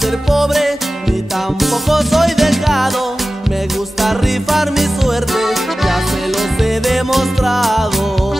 ser pobre, ni tampoco soy dejado. Me gusta rifar mi suerte, ya se los he demostrado.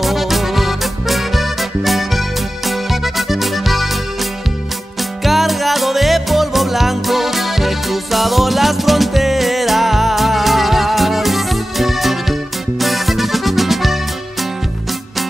Cargado de polvo blanco, he cruzado las fronteras.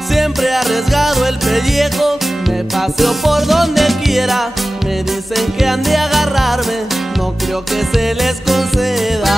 Siempre he arriesgado el pellejo, paseo por donde quiera. Me dicen que han de agarrarme, no creo que se les conceda.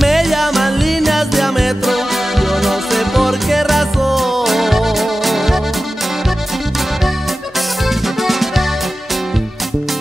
Me llaman líneas de a metro, yo no sé por qué razón.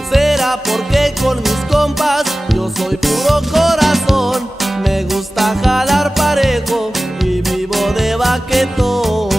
Será porque con mis compas yo soy puro corazón. Vivo de baquetón.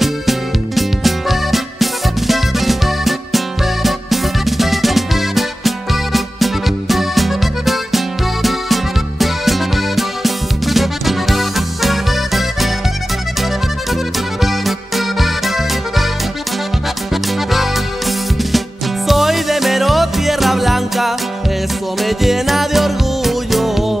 Soy de mero tierra blanca, eso me llena de orgullo.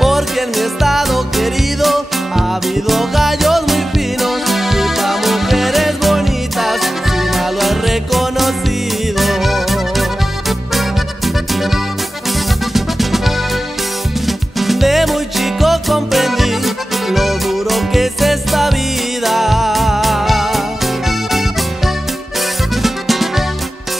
Porque en mi estado querido ha habido gallos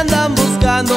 andan buscando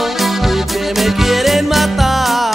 y que me quieren matar.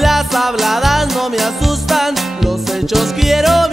Las habladas no me asustan, los hechos quiero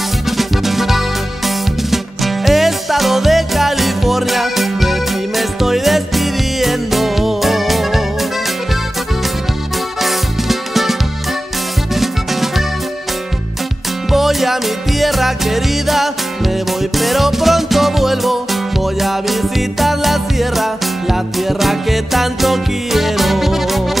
Voy a mi tierra querida, me voy pero pronto vuelvo. Voy a visitar la sierra, la tierra que tanto quiero.